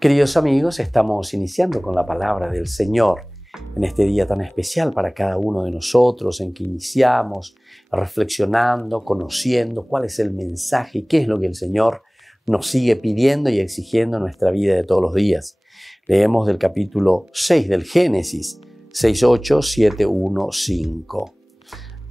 Queridos amigos, estamos iniciando con la palabra del Señor en este día tan especial para cada uno de nosotros, en que iniciamos reflexionando, conociendo cuál es el mensaje y qué es lo que el Señor nos sigue pidiendo y exigiendo en nuestra vida de todos los días. Leemos del capítulo 6 del Génesis, 6.8, 7.1, 5.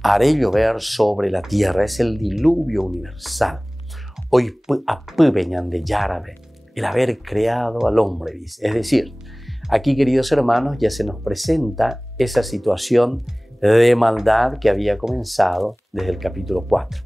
Haré llover sobre la tierra, es el diluvio universal. Hoy apubeñan de Yarabe, el haber creado al hombre, dice. Es decir, aquí, queridos hermanos, ya se nos presenta esa situación de maldad que había comenzado desde el capítulo 4.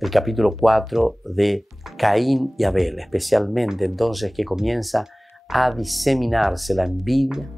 El capítulo 4 de Caín y Abel, especialmente entonces que comienza a diseminarse la envidia,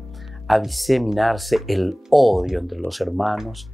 a diseminarse el odio entre los hermanos,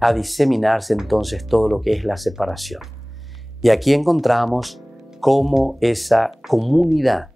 a diseminarse entonces todo lo que es la separación. Y aquí encontramos cómo esa comunidad,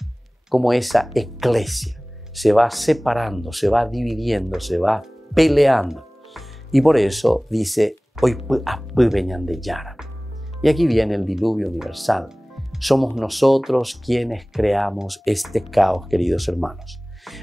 cómo esa iglesia se va separando, se va dividiendo, se va peleando. Y por eso dice, hoy venían de Yara. Y aquí viene el diluvio universal. Somos nosotros quienes creamos este caos, queridos hermanos.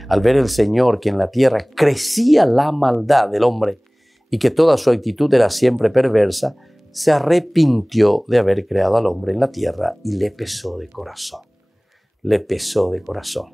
Al ver el Señor que en la tierra crecía la maldad del hombre y que toda su actitud era siempre perversa, se arrepintió de haber creado al hombre en la tierra y le pesó de corazón. Le pesó de corazón.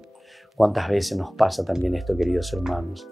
¿Cuántas veces nos pasa también esto, queridos hermanos?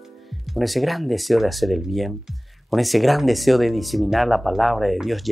Con ese gran deseo de hacer el bien, con ese gran deseo de diseminar la palabra de Dios.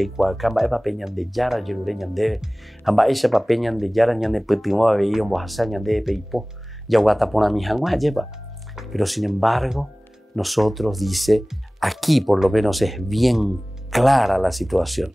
Pero sin embargo, nosotros dice, aquí por lo menos es bien clara la situación.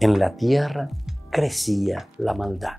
En la tierra crecía la maldad.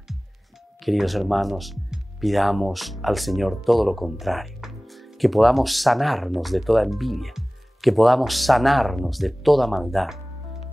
Queridos hermanos, pidamos al Señor todo lo contrario, que podamos sanarnos de toda envidia, que podamos sanarnos de toda maldad,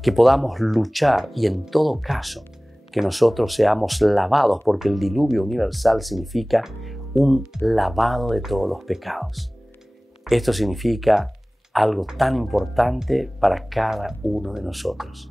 que podamos luchar y en todo caso que nosotros seamos lavados, porque el diluvio universal significa un lavado de todos los pecados. Esto significa algo tan importante para cada uno de nosotros.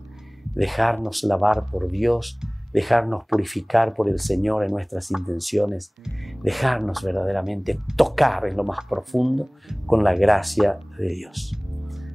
Dejarnos lavar por Dios, dejarnos purificar por el Señor en nuestras intenciones, dejarnos verdaderamente tocar en lo más profundo con la gracia de Dios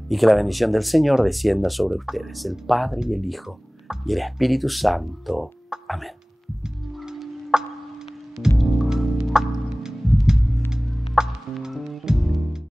y que la bendición del Señor descienda sobre ustedes, el Padre y el Hijo y el Espíritu Santo. Amén.